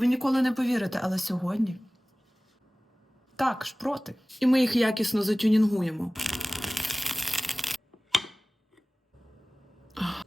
Ви ніколи не повірите, але сьогодні. Так, шпроти. І ми їх якісно затюнінгуємо.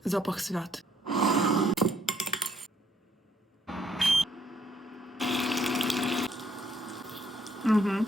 Запах свят. Угу.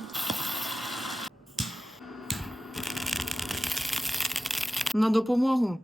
На допомогу.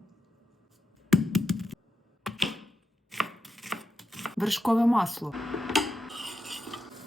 Вершкове масло.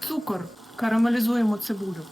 Цукор. Карамелізуємо цибулю.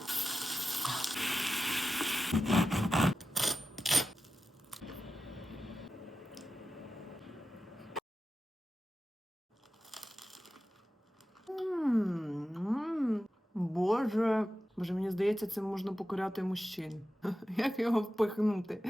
Боже. Боже, мені здається, цим можна покоряти мужчин. Як його впихнути?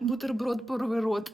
Бутерброд порви рот.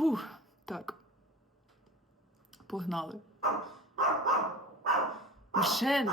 Фух, так. Погнали. Мішель!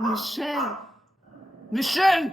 Мішель! Мішель!